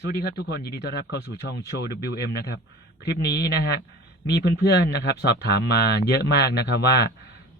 สวัสดีครับทุกคนยินดีต้อนรับเข้าสู่ช่องโชว์ WM นะครับคลิปนี้นะฮะมีเพื่อนๆนะครับ สอบถามมาเยอะมากนะครับว่า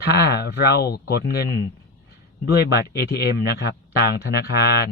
ถ้าเรากดเงินด้วยบัตร ATM นะครับ ต่างธนาคาร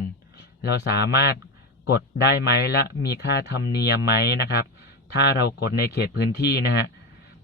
เราสามารถกดได้ไหมและมีค่าธรรมเนียมไหมนะครับ ถ้าเรากดในเขตพื้นที่นะฮะ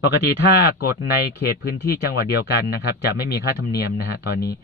ปกติถ้ากดในเขตพื้นที่จังหวัดเดียวกันนะครับ จะไม่มีค่าธรรมเนียมนะฮะตอนนี้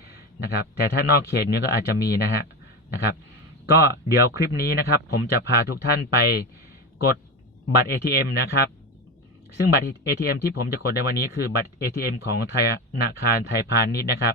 นะครับ แต่ถ้านอกเขตเนี้ก็อาจจะมีนะฮะนะครับ ก็เดี๋ยวคลิปนี้นะครับ ผมจะพาทุกท่านไปกดบัตร ATM นะครับ ซึ่งบัตร ATM ที่ผมจะกดในวันนี้คือบัตร ATM ของธนาคารไทยพาณิชย์นะครับ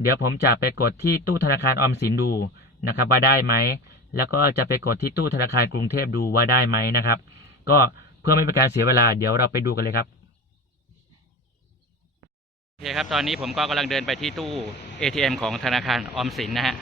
เดี๋ยวผมจะไปกดที่ตู้ธนาคารออมสินดูนะครับ ว่าได้ไหม แล้วก็จะไปกดที่ตู้ธนาคารกรุงเทพดูว่าได้ไหมนะครับ ก็เพื่อไม่เป็นการเสียเวลาเดี๋ยวเราไปดูกันเลยครับโอเคครับตอนนี้ผมก็กำลังเดินไปที่ตู้ ATM ของธนาคารออมสินนะฮะ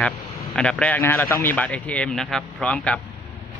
ครับ อันดับแรกนะฮะเราต้องมีบัตร ATM นะครับ พร้อมกับ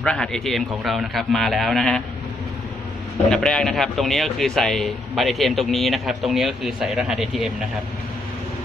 รหัส ATM ของเรานะครับมาแล้วนะฮะอันดับแรกนะครับ ตรงนี้ก็คือใส่บัตร ATM ตรงนี้นะครับ ตรงนี้ก็คือใส่รหัส ATM นะครับ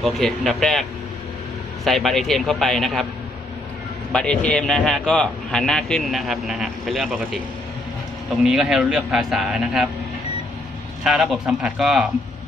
โอเคอันดับแรกใส่บัตร ATM เข้าไปนะครับ บัตร ATM นะฮะก็หันหน้าขึ้นนะครับนะฮะเป็นเรื่องปกติ ตรงนี้ก็ให้เราเลือกภาษานะครับ ถ้าระบบสัมผัสก็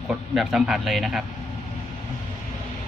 กดแบบสัมผัสเลยนะครับ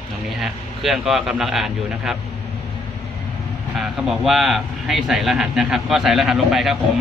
ตรงนี้ฮะเครื่องก็กำลังอ่านอยู่นะครับ อ่าเขาบอกว่าให้ใส่รหัสนะครับ ก็ใส่รหัสลงไปครับผม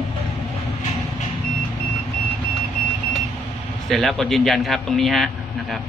เสร็จแล้วกดยืนยันครับตรงนี้ฮะนะครับ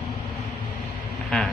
อ่า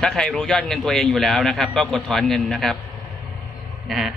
ถ้าใครรู้ยอดเงินตัวเองอยู่แล้วนะครับ ก็กดถอนเงินนะครับนะฮะ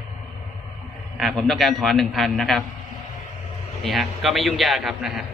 อ่าผมต้องการถอนหนึ่งพันนะครับนี่ฮะก็ไม่ยุ่งยากครับนะฮะ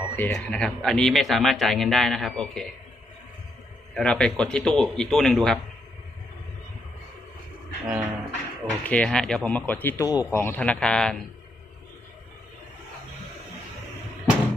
โอเคนะครับ อันนี้ไม่สามารถจ่ายเงินได้นะครับ โอเค เดี๋ยวเราไปกดที่ตู้อีกตู้หนึ่งดูครับอ่าโอเคฮะ เดี๋ยวผมมากดที่ตู้ของธนาคาร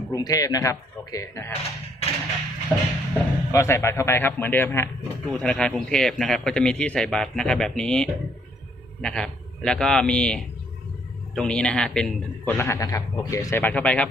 กรุงเทพนะครับ โอเคนะฮะก็ใส่บัตรเข้าไปครับเหมือนเดิมฮะตู้ธนาคารกรุงเทพนะครับ ก็จะมีที่ใส่บัตรนะครับแบบนี้นะครับ แล้วก็มีตรงนี้นะฮะเป็นกดรหัสนะครับ โอเค ใส่บัตรเข้าไปครับ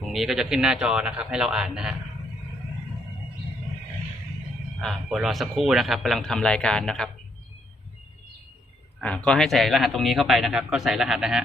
ตรงนี้ก็จะขึ้นหน้าจอนะครับ ให้เราอ่านนะฮะอ่ากดรอสักครู่นะครับกำลังทำรายการนะครับ อ่า ก็ให้ใส่รหัสตรงนี้เข้าไปนะครับ ก็ใส่รหัสนะฮะ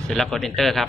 เสร็จแล้วกด enter ครับ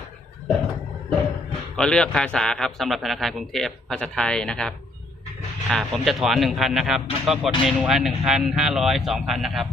ก็เลือกภาษาครับสำหรับธนาคารกรุงเทพภาษาไทยนะครับอ่าผมจะถอนหนึ่งพันนะครับ แล้วก็กดเมนูฮะหนึ่งพันห้าร้อยสองพันนะครับ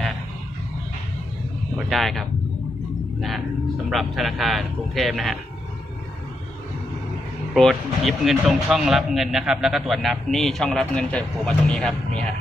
นะ กดได้ครับนะฮะสำหรับธนาคารกรุงเทพนะฮะโปรดหยิบเงินตรงช่องรับเงินนะครับ แล้วก็ตรวจนับนี่ช่องรับเงินจะโผล่มาตรงนี้ครับนี่ฮะ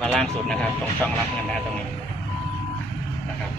มาล่างสุดนะครับ ตรงช่องรับเงินนะตรงนี้นะครับ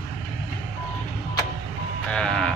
อ่า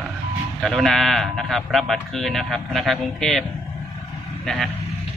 กรุณานะครับ รับบัตรคืนนะครับ ธนาคารกรุงเทพนะฮะ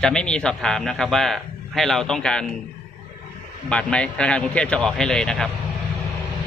จะไม่มีสอบถามนะครับว่าให้เราต้องการบัตรไหมธนาคารกรุงเทพจะออกให้เลยนะครับ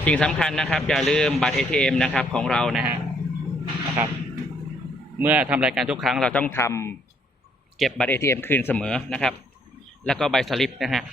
สิ่งสำคัญนะครับ อย่าลืมบัตร ATM นะครับของเรานะฮะนะครับ เมื่อทำรายการทุกครั้งเราต้องทำเก็บบัตร ATM คืนเสมอนะครับ แล้วก็ใบสลิปนะฮะ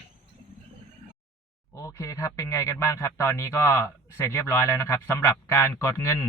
โอเคครับ เป็นไงกันบ้างครับ ตอนนี้ก็เสร็จเรียบร้อยแล้วนะครับสำหรับการกดเงิน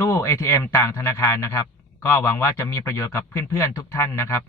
ตู้ ATM ต่างธนาคารนะครับ ก็หวังว่าจะมีประโยชน์กับเพื่อนๆทุกท่านนะครับ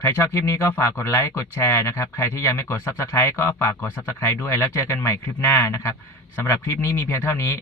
ใครชอบคลิปนี้ก็ฝากกดไลค์กดแชร์นะครับ ใครที่ยังไม่กด Subscribe ก็ฝากกด Subscribe ด้วย แล้วเจอกันใหม่คลิปหน้านะครับสำหรับคลิปนี้มีเพียงเท่านี้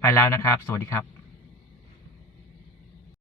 ไปแล้วนะครับ สวัสดีครับ